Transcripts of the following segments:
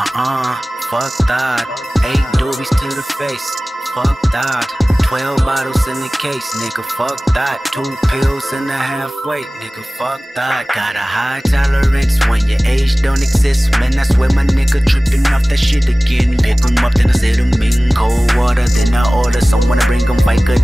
Uh-uh, fuck that. Eight doobies to the face, fuck that. Twelve bottles in the case, nigga, fuck that. Two pills in the halfway, nigga, fuck that. Got a high tolerance when your age don't exist. Man, I swear my nigga tripping off that shit again. Pick 'em up, then I sit 'em in cold water. Then I order someone to bring 'em Vica.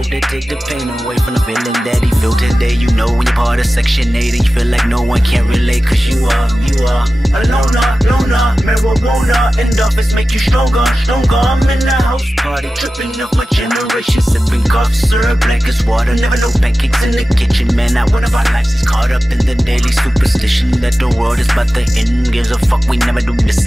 Hope they take the pain away from the feeling that he feel today. You know when you're part of Section 80 and you feel like no one can relate. Cause you are, you are a loner, loner. Marijuana and office make you stronger, stronger. I'm in the house party, tripping off my generation. Sipping cough syrup, black as water. Never no pancakes in the kitchen, man. Not one of our lives is caught up in the daily superstition that the world is about to end. Gives a fuck, we never do this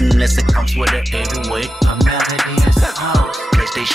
unless it comes with an 808. A melody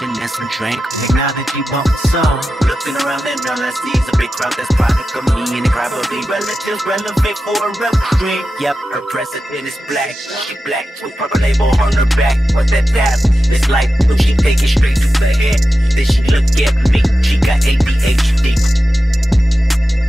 and some drink. Technology bump so. Looking around and all I see is a big crowd that's product of me and probably relatives relevant for a rep drink. Yep, her president is black. She black with purple label on her back. What that tap? It's like when she take it straight to the head. Then she look at me. She got ADHD.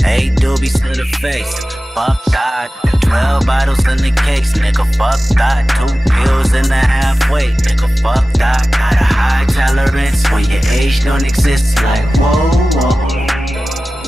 Eight doobies to the face. Fuck that. Twelve bottles in the case, nigga. Fuck that. Two pills in the halfway, nigga. Fuck that. Got a high tolerance when your age don't exist. Like whoa, whoa,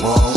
whoa,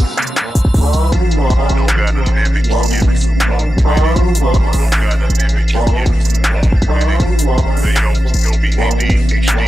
whoa, whoa. Don't gotta limit, just give me some more with it. Don't gotta limit, just give me some more with it. They always still be ADHD.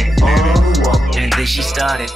And then she started.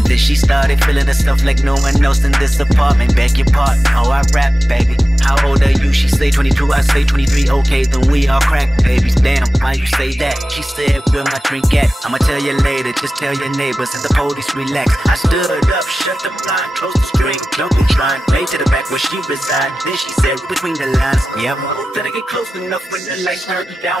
She started feeling herself like no one else in this apartment. Beg your pardon, oh I rap, baby. How old are you? She say 22, I say 23. Okay, then we all crack babies. Damn, you say that? She said, where my drink at? I'ma tell you later, just tell your neighbors and the police relax. I stood up, shut the blind, closed the string, jungle shrine, made to the back where she reside. Then she said, between the lines, yep. i get close enough when the lights turn down.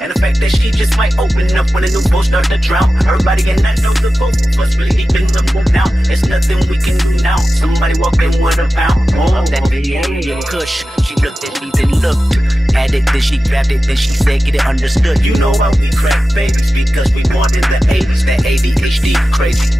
And the fact that she just might open up when a new boat start to drown. Everybody and I know the both us really deep in the mood now. It's nothing we can do now. Somebody walk in with a pound. Oh, that Canadian Kush. She looked at me, then looked. Had it, then she grabbed it, then she said, get it understood. You know why we crack babies? Because we born in the 80s. That ADHD crazy.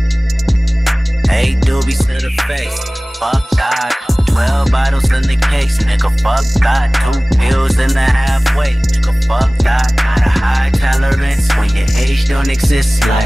Eight doobies to the face. Fuck that. Twelve bottles in the case, nigga. Fuck that. Two pills in the halfway, nigga. Fuck that. Got a high tolerance when your age don't exist. Like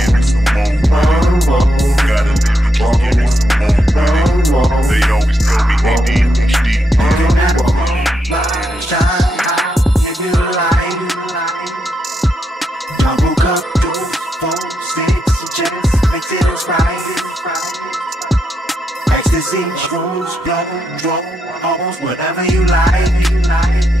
Ecstasy, shrooms, blow, roll, hoes, whatever you like.